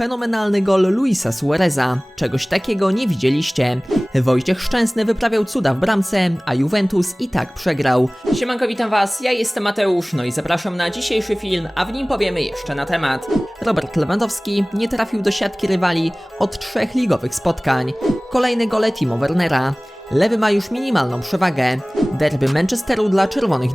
fenomenalny gol Luisa Suareza. Czegoś takiego nie widzieliście. Wojciech Szczęsny wyprawiał cuda w bramce, a Juventus i tak przegrał. Siemanko, witam was, ja jestem Mateusz, no i zapraszam na dzisiejszy film, a w nim powiemy jeszcze na temat. Robert Lewandowski nie trafił do siatki rywali od trzech ligowych spotkań. Kolejne gole Timo Wernera. Lewy ma już minimalną przewagę. Derby Manchesteru dla Czerwonych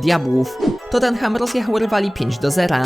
Diabłów. Tottenham rozjechał rywali 5 do 0.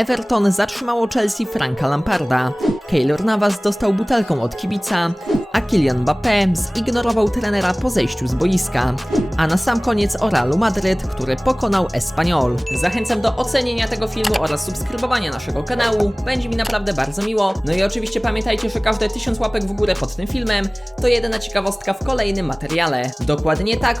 Everton zatrzymało Chelsea Franka Lamparda. Keylor Navas dostał butelką od kibica, a Kylian Mbappé zignorował trenera po zejściu z boiska. A na sam koniec o Realu Madryt, który pokonał Espanyol. Zachęcam do ocenienia tego filmu oraz subskrybowania naszego kanału. Będzie mi naprawdę bardzo miło. No i oczywiście pamiętajcie, że każde 1000 łapek w górę pod tym filmem to jedyna ciekawostka w kolejnym materiale. Dokładnie tak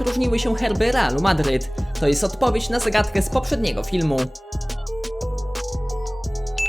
różniły się herby Realu Madryt. To jest odpowiedź na zagadkę z poprzedniego filmu.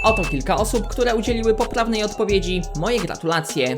Oto kilka osób, które udzieliły poprawnej odpowiedzi. Moje gratulacje.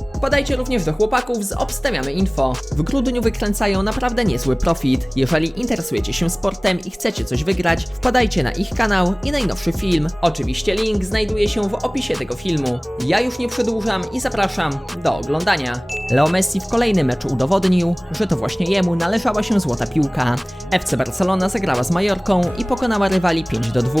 Wpadajcie również do chłopaków z Obstawiamy Info. W grudniu wykręcają naprawdę niezły profit. Jeżeli interesujecie się sportem i chcecie coś wygrać, wpadajcie na ich kanał i najnowszy film. Oczywiście link znajduje się w opisie tego filmu. Ja już nie przedłużam i zapraszam do oglądania. Leo Messi w kolejnym meczu udowodnił, że to właśnie jemu należała się złota piłka. FC Barcelona zagrała z Majorką i pokonała rywali 5 do 2.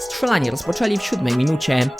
Strzelanie rozpoczęli w siódmej minucie.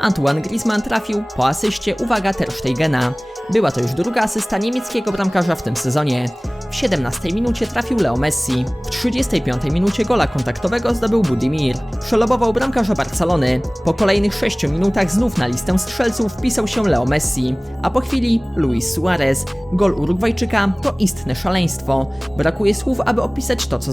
Antoine Griezmann trafił po asyście, uwaga, Ter Stegena. Była to już druga asysta niemieckiego bramkarza w tym sezonie. W 17 minucie trafił Leo Messi. W 35 minucie gola kontaktowego zdobył Budimir. Przelobował bramkarza Barcelony. Po kolejnych 6 minutach znów na listę strzelców wpisał się Leo Messi, a po chwili Luis Suarez. Gol Urugwajczyka to istne szaleństwo. Brakuje słów, aby opisać to, co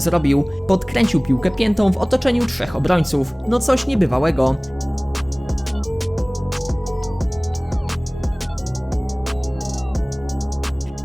zrobił. Podkręcił piłkę piętą w otoczeniu trzech obrońców. No coś niebywałego.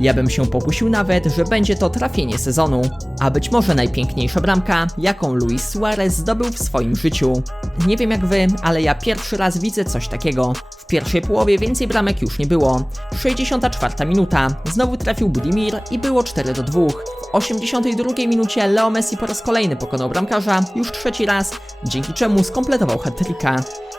Ja bym się pokusił nawet, że będzie to trafienie sezonu, a być może najpiękniejsza bramka, jaką Luis Suarez zdobył w swoim życiu. Nie wiem jak wy, ale ja pierwszy raz widzę coś takiego. W pierwszej połowie więcej bramek już nie było. 64 minuta, znowu trafił Budimir i było 4 do 2. W 82 minucie Leo Messi po raz kolejny pokonał bramkarza, już trzeci raz, dzięki czemu skompletował hat-tricka.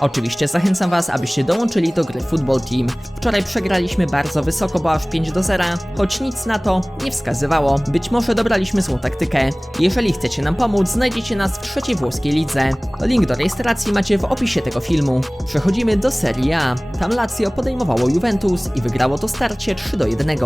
Oczywiście zachęcam Was, abyście dołączyli do gry Football Team. Wczoraj przegraliśmy bardzo wysoko, bo aż 5 do 0, choć nic na to nie wskazywało. Być może dobraliśmy złą taktykę. Jeżeli chcecie nam pomóc, znajdziecie nas w trzeciej włoskiej lidze. Link do rejestracji macie w opisie tego filmu. Przechodzimy do Serie A. Tam Lazio podejmowało Juventus i wygrało to starcie 3 do 1.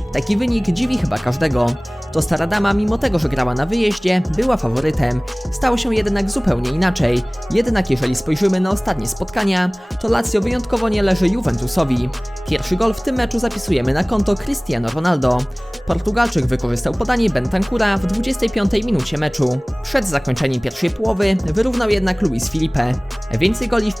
Taki wynik dziwi chyba każdego. To stara dama, mimo tego, że grała na wyjeździe, była faworytem. Stało się jednak zupełnie inaczej. Jednak jeżeli spojrzymy na ostatnie spotkania, to Lazio wyjątkowo nie leży Juventusowi. Pierwszy gol w tym meczu zapisujemy na konto Cristiano Ronaldo. Portugalczyk wykorzystał podanie Bentancura w 25 minucie meczu. Przed zakończeniem pierwszej połowy wyrównał jednak Luis Felipe. Więcej goli w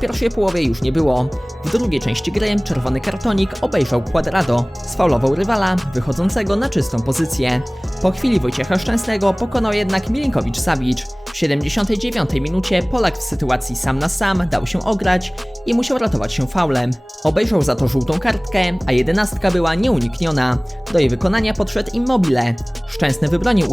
pierwszej połowie już nie było. W drugiej części gry czerwony kartonik obejrzał Quadrado. Sfaulował rywala, wychodzącego na czystą pozycję. Po chwili Wojciecha Szczęsnego pokonał jednak Milinkowicz Savic. W 79 minucie Polak w sytuacji sam na sam dał się ograć i musiał ratować się faulem. Obejrzał za to żółtą kartkę, a jedenastka była nieunikniona. Do jej wykonania podszedł Immobile. Szczęsny wybronił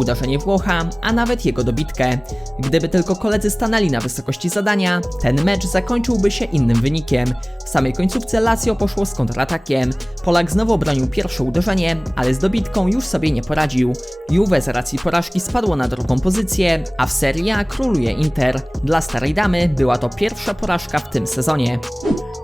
uderzenie Włocha, a nawet jego dobitkę. Gdyby tylko koledzy stanęli na wysokości zadania, ten mecz zakończyłby się innym wynikiem. W samej końcówce Lazio poszło z kontratakiem. Polak znowu obronił pierwsze uderzenie, ale z dobitką już sobie nie poradził. Juve z racji porażki spadło na drugą pozycję, a w Serie A króluje Inter. Dla starej damy była to pierwsza porażka w tym sezonie.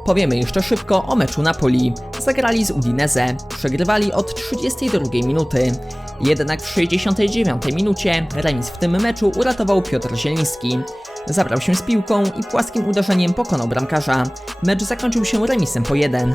Powiemy jeszcze szybko o meczu Napoli. Zagrali z Udinese, przegrywali od 32 minuty. Jednak w 69 minucie remis w tym meczu uratował Piotr Zieliński. Zabrał się z piłką i płaskim uderzeniem pokonał bramkarza. Mecz zakończył się remisem po 1.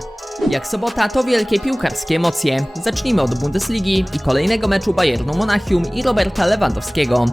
Jak sobota to wielkie piłkarskie emocje. Zacznijmy od Bundesligi i kolejnego meczu Bayernu Monachium i Roberta Lewandowskiego.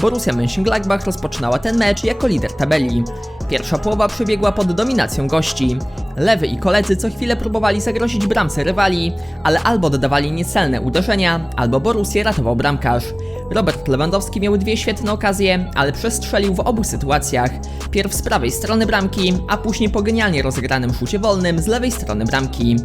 Borussia Mönchengladbach rozpoczynała ten mecz jako lider tabeli. Pierwsza połowa przebiegła pod dominacją gości. Lewy i koledzy co chwilę próbowali zagrozić bramce rywali, ale albo oddawali niecelne uderzenia, albo Borussia ratował bramkarz. Robert Lewandowski miał dwie świetne okazje, ale przestrzelił w obu sytuacjach. Pierw z prawej strony bramki, a później po genialnie rozegranym rzucie wolnym z lewej strony bramki.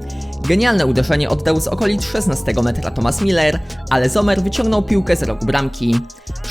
Genialne uderzenie oddał z okolic 16 metra Thomas Miller, ale Zomer wyciągnął piłkę z rogu bramki.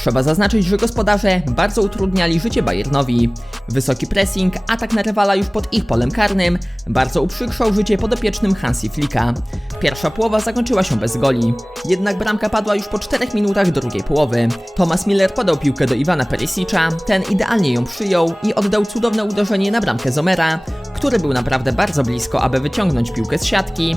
Trzeba zaznaczyć, że gospodarze bardzo utrudniali życie Bayernowi. Wysoki pressing, atak na rywala już pod ich polem karnym, bardzo uprzykrzał życie podopiecznym Hansi Flicka. Pierwsza połowa zakończyła się bez goli. Jednak bramka padła już po 4 minutach drugiej połowy. Thomas Miller podał piłkę do Iwana Perisicza, ten idealnie ją przyjął i oddał cudowne uderzenie na bramkę Zomera, który był naprawdę bardzo blisko, aby wyciągnąć piłkę z siatki,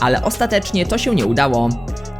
ale ostatecznie to się nie udało.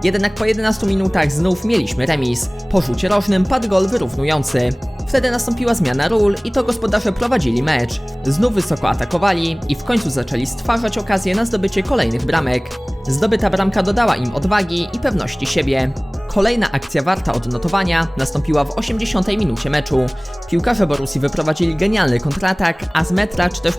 Jednak po 11 minutach znów mieliśmy remis. Po rzucie rożnym padł gol wyrównujący. Wtedy nastąpiła zmiana ról i to gospodarze prowadzili mecz. Znów wysoko atakowali i w końcu zaczęli stwarzać okazję na zdobycie kolejnych bramek. Zdobyta bramka dodała im odwagi i pewności siebie. Kolejna akcja warta odnotowania nastąpiła w 80 minucie meczu. Piłkarze Borusi wyprowadzili genialny kontratak, a z metra czy też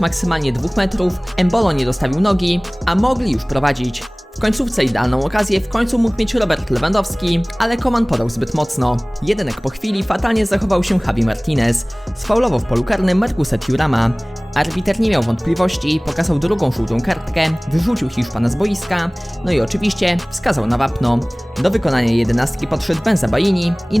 maksymalnie 2 metrów Embolo nie dostawił nogi, a mogli już prowadzić. W końcówce idealną okazję w końcu mógł mieć Robert Lewandowski, ale Koman podał zbyt mocno. Jednak po chwili fatalnie zachował się Javi Martinez. Sfaulował w polu karnym Marcusa Thiurama. Arbiter nie miał wątpliwości, pokazał drugą żółtą kartkę, wyrzucił Hiszpana z boiska, no i oczywiście wskazał na wapno. Do wykonania jedenastki podszedł Benza Baini i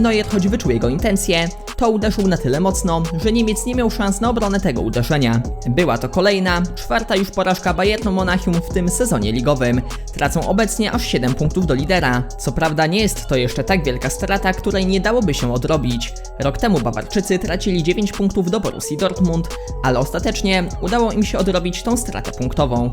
Neuer, choć wyczuł jego intencje, to uderzył na tyle mocno, że Niemiec nie miał szans na obronę tego uderzenia. Była to kolejna, czwarta już porażka Bayernu Monachium w tym sezonie ligowym. Tracą obecnie aż 7 punktów do lidera. Co prawda nie jest to jeszcze tak wielka strata, której nie dałoby się odrobić. Rok temu Bawarczycy tracili 9 punktów do Borussii Dortmund, ale ostatecznie udało im się odrobić tą stratę punktową.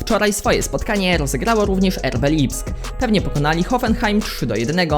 Wczoraj swoje spotkanie rozegrało również RB Lipsk. Pewnie pokonali Hoffenheim 3 do 1,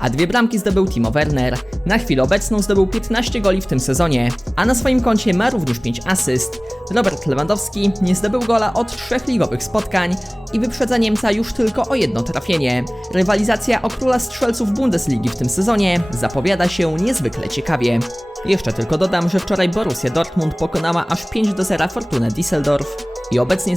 a dwie bramki zdobył Timo Werner. Na chwilę obecną zdobył 15 goli w tym sezonie, a na swoim koncie ma również 5 asyst. Robert Lewandowski nie zdobył gola od trzech ligowych spotkań i wyprzedza Niemca już tylko o jedno trafienie. Rywalizacja o króla strzelców Bundesligi w tym sezonie zapowiada się niezwykle ciekawie. Jeszcze tylko dodam, że wczoraj Borussia Dortmund pokonała aż 5 do 0 Fortunę Düsseldorf i obecnie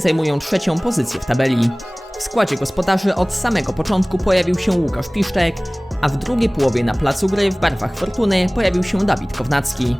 zajmują trzecią pozycję w tabeli. W składzie gospodarzy od samego początku pojawił się Łukasz Piszczek, a w drugiej połowie na placu gry w barwach Fortuny pojawił się Dawid Kownacki.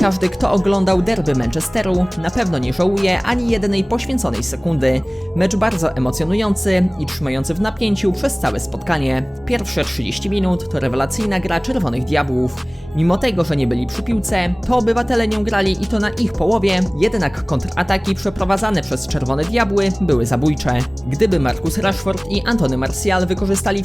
Każdy, kto oglądał derby Manchesteru, na pewno nie żałuje ani jednej poświęconej sekundy. Mecz bardzo emocjonujący i trzymający w napięciu przez całe spotkanie. Pierwsze 30 minut to rewelacyjna gra Czerwonych Diabłów. Mimo tego, że nie byli przy piłce, to obywatele nią grali i to na ich połowie, jednak kontrataki przeprowadzane przez Czerwone Diabły były zabójcze. Gdyby Marcus Rashford i Antony Martial wykorzystali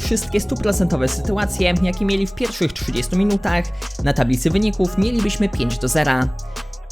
wszystkie stuprocentowe sytuacje, jakie mieli w pierwszych 30 minutach, na tablicy wyników mielibyśmy 5 do 0.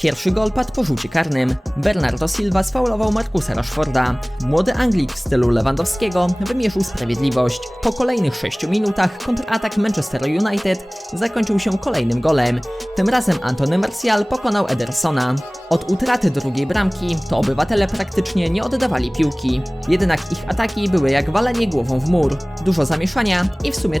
Pierwszy gol padł po rzucie karnym. Bernardo Silva sfaulował Marcusa Rashforda. Młody Anglik w stylu Lewandowskiego wymierzył sprawiedliwość. Po kolejnych 6 minutach kontratak Manchester United zakończył się kolejnym golem. Tym razem Antony Martial pokonał Edersona. Od utraty drugiej bramki to obywatele praktycznie nie oddawali piłki. Jednak ich ataki były jak walenie głową w mur. Dużo zamieszania i w sumie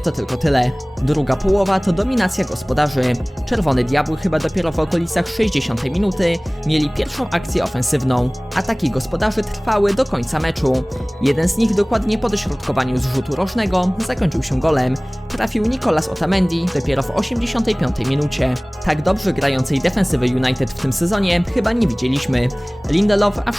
to tylko tyle. Druga połowa to dominacja gospodarzy. Czerwone Diabły chyba dopiero w okolicach 60 minuty mieli pierwszą akcję ofensywną. Ataki gospodarzy trwały do końca meczu. Jeden z nich dokładnie po dośrodkowaniu z rzutu rożnego zakończył się golem. Trafił Nicolas Otamendi dopiero w 85 minucie. Tak dobrze grającej defensywy United w tym sezonie chyba nie widzieliśmy. Lindelof, a w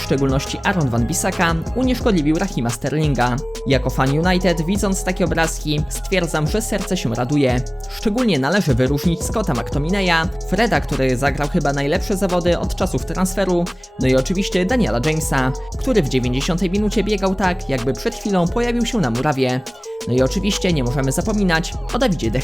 szczególności Aaron Van Bissaka, unieszkodliwił Rahima Sterlinga. Jako fan United, widząc takie obrazki, stwierdzam, że serce się raduje. Szczególnie należy wyróżnić Scotta McTominaya, Freda, który zagrał chyba najlepsze zawody od czasów transferu, no i oczywiście Daniela Jamesa, który w 90 minucie biegał tak, jakby przed chwilą pojawił się na murawie. No i oczywiście nie możemy zapominać o Davidzie De.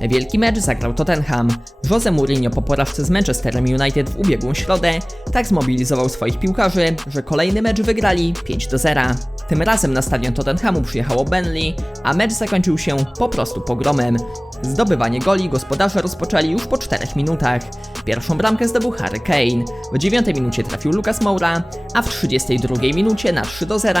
Wielki mecz zagrał Tottenham. Jose Mourinho po porażce z Manchesterem United w ubiegłą środę tak zmobilizował swoich piłkarzy, że kolejny mecz wygrali 5 do 0. Tym razem na stadion Tottenhamu przyjechało Bentley, a mecz zakończył się po prostu pogromem. Zdobywanie goli gospodarze rozpoczęli już po 4 minutach. Pierwszą bramkę zdobył Harry Kane. W 9 minucie trafił Lucas Moura, a w 32 minucie na 3 do 0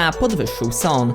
podwyższył Son.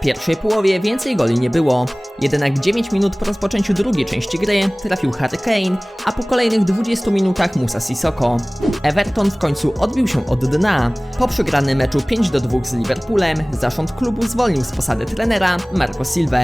W pierwszej połowie więcej goli nie było, jednak 9 minut po rozpoczęciu drugiej części gry trafił Harry Kane, a po kolejnych 20 minutach Musa Sissoko. Everton w końcu odbił się od dna. Po przegranym meczu 5 do 2 z Liverpoolem zarząd klubu zwolnił z posady trenera Marco Silva.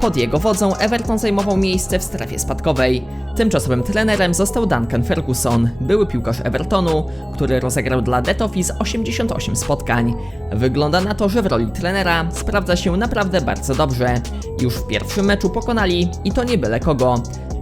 Pod jego wodzą Everton zajmował miejsce w strefie spadkowej. Tymczasowym trenerem został Duncan Ferguson, były piłkarz Evertonu, który rozegrał dla Office 88 spotkań. Wygląda na to, że w roli trenera sprawdza się naprawdę bardzo dobrze. Już w pierwszym meczu pokonali i to nie byle kogo.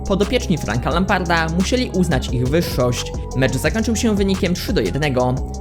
Podopieczni Franka Lamparda musieli uznać ich wyższość. Mecz zakończył się wynikiem 3 do 1.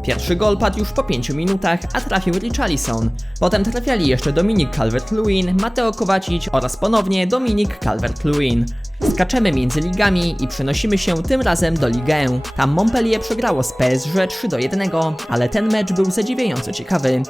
Pierwszy gol padł już po 5 minutach, a trafił Richarlison. Potem trafiali jeszcze Dominik Calvert-Lewin, Mateo Kovacic oraz ponownie Dominik Calvert-Lewin. Skaczemy między ligami i przenosimy się tym razem do Ligę. Tam Montpellier przegrało z PSG 3 do 1, ale ten mecz był zadziwiająco ciekawy.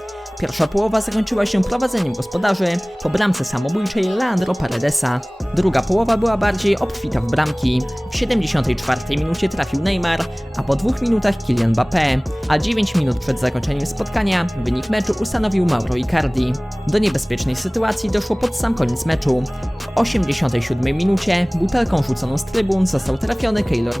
Pierwsza połowa zakończyła się prowadzeniem gospodarzy po bramce samobójczej Leandro Paredesa. Druga połowa była bardziej obfita w bramki. W 74 minucie trafił Neymar, a po dwóch minutach Kylian Mbappé, a 9 minut przed zakończeniem spotkania wynik meczu ustanowił Mauro Icardi. Do niebezpiecznej sytuacji doszło pod sam koniec meczu. W 87 minucie butelką rzuconą z trybun został trafiony Keylor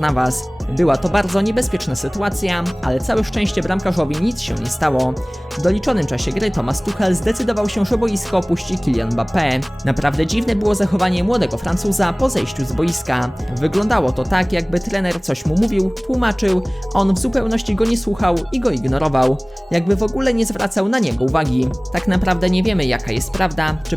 Navas. Była to bardzo niebezpieczna sytuacja, ale całe szczęście bramkarzowi nic się nie stało. W doliczonym czasie gry Thomas Tuchel zdecydował się, że boisko opuści Kylian Mbappé. Naprawdę dziwne było zachowanie młodego Francuza po zejściu z boiska. Wyglądało to tak, jakby trener coś mu mówił, tłumaczył, on w zupełności go nie słuchał i go ignorował. Jakby w ogóle nie zwracał na niego uwagi. Tak naprawdę nie wiemy jaka jest prawda, czy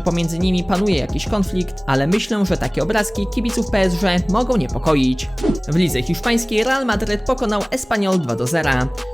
pomiędzy nimi panuje jakiś konflikt, ale myślę, że takie obrazki kibiców PSG mogą niepokoić. W lidze hiszpańskiej Real Madrid pokonał Espanyol 2 do 0.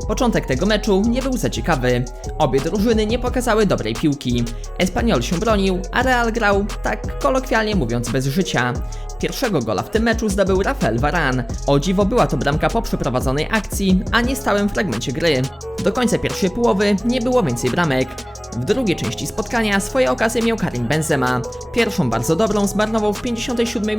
Początek tego meczu nie był za ciekawy. Obie drużyny nie pokazały dobrej piłki. Espanyol się bronił, a Real grał, tak kolokwialnie mówiąc, bez życia. Pierwszego gola w tym meczu zdobył Rafael Varane. O dziwo była to bramka po przeprowadzonej akcji, a nie stałym fragmencie gry. Do końca pierwszej połowy nie było więcej bramek. W drugiej części spotkania swoje okazje miał Karim Benzema. Pierwszą bardzo dobrą zmarnował w 57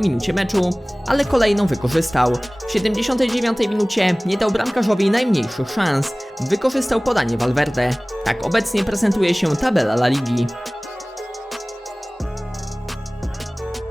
minucie meczu, ale kolejną wykorzystał. W 79 minucie nie dał bramkarzowi najmniejszych szans. Wykorzystał podanie Valverde. Tak obecnie prezentuje się tabela La Ligi.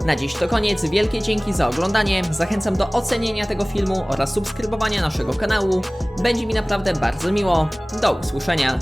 Na dziś to koniec, wielkie dzięki za oglądanie, zachęcam do ocenienia tego filmu oraz subskrybowania naszego kanału, będzie mi naprawdę bardzo miło, do usłyszenia.